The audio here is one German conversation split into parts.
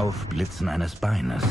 Aufblitzen eines Beines.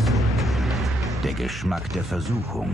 Der Geschmack der Versuchung.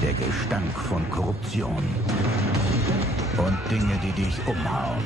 Der Gestank von Korruption. Und Dinge, die dich umhauen.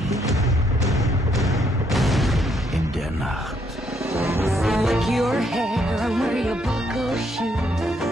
In der Nacht. Slick your hair and wear your buckle shoes.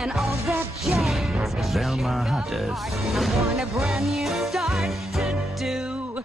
And all that jazz. Selma hat es. I want a brand new start to do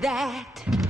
that.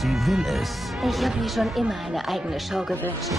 Roxy will es. Ich habe mir schon immer eine eigene Show gewünscht.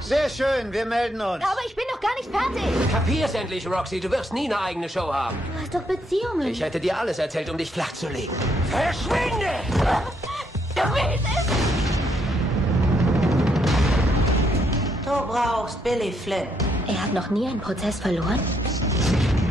Sehr schön, wir melden uns. Aber ich bin noch gar nicht fertig. Kapier's endlich, Roxy. Du wirst nie eine eigene Show haben. Du hast doch Beziehungen. Ich hätte dir alles erzählt, um dich flachzulegen. Verschwinde! du willst es! Du brauchst Billy Flynn. Er hat noch nie einen Prozess verloren?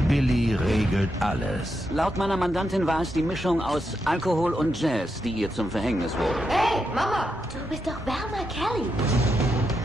Billy regelt alles. Laut meiner Mandantin war es die Mischung aus Alkohol und Jazz, die ihr zum Verhängnis wurde. Hey, Mama! Du bist doch Werner Kelly.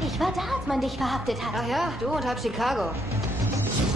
Ich war da, als man dich verhaftet hat. Ach ja, du und halb Chicago.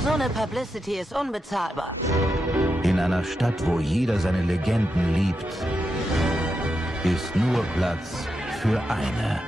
So eine Publicity ist unbezahlbar. In einer Stadt, wo jeder seine Legenden liebt, ist nur Platz für eine.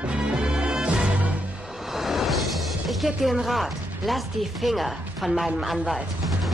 Ich gebe dir einen Rat. Lass die Finger von meinem Anwalt.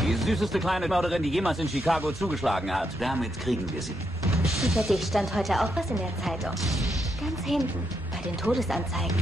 Die süßeste kleine Mörderin, die jemals in Chicago zugeschlagen hat. Damit kriegen wir sie. Über dich stand heute auch was in der Zeitung. Ganz hinten, bei den Todesanzeigen.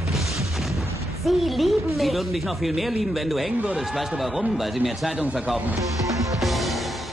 Sie lieben mich. Sie würden dich noch viel mehr lieben, wenn du hängen würdest. Weißt du warum? Weil sie mehr Zeitungen verkaufen.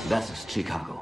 Das ist Chicago.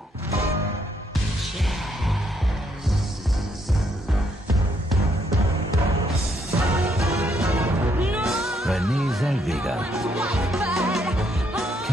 Renee Zellweger,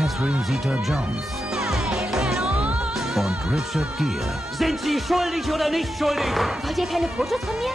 Catherine Zeta-Jones und Richard Gere. Sind Sie schuldig oder nicht schuldig? Wollt ihr keine Fotos von mir?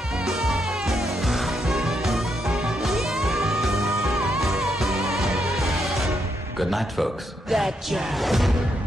Good night, folks. That jazz.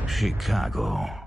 Chicago.